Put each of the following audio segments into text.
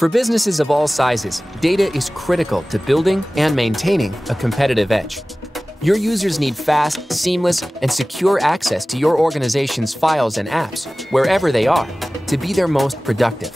For businesses of all sizes, data is critical to building and maintaining a competitive edge. Your users need fast, seamless, and secure access to your organization's files and apps, wherever they are, to be their most productive.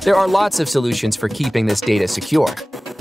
There are lots of solutions for keeping this data secure.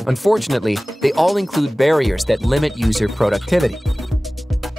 Unfortunately, they all include barriers that limit user productivity.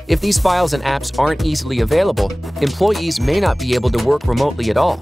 If these files and apps aren't easily available, employees may not be able to work remotely at all,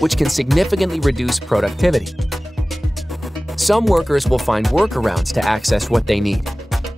which can significantly reduce productivity. Some workers will find workarounds to access what they need,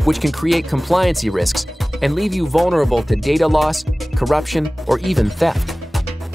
which can create compliancy risks and leave you vulnerable to data loss, corruption, or even theft.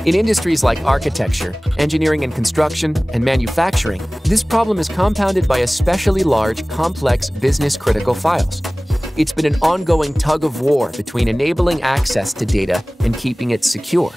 In industries like architecture, engineering and construction, and manufacturing, this problem is compounded by especially large, complex business-critical files. It's been an ongoing tug of war between enabling access to data and keeping it secure.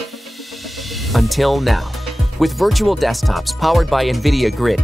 Until now. With virtual desktops powered by NVIDIA Grid,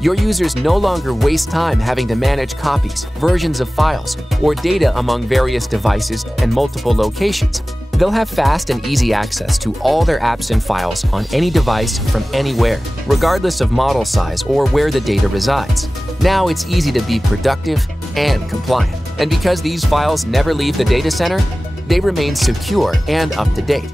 your users no longer waste time having to manage copies, versions of files, or data among various devices and multiple locations. They'll have fast and easy access to all their apps and files on any device from anywhere, regardless of model size or where the data resides. Now it's easy to be productive and compliant. And because these files never leave the data center, they remain secure and up to date.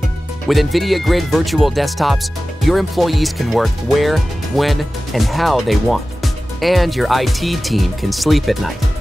With NVIDIA Grid virtual desktops, your employees can work where, when, and how they want. And your IT team can sleep at night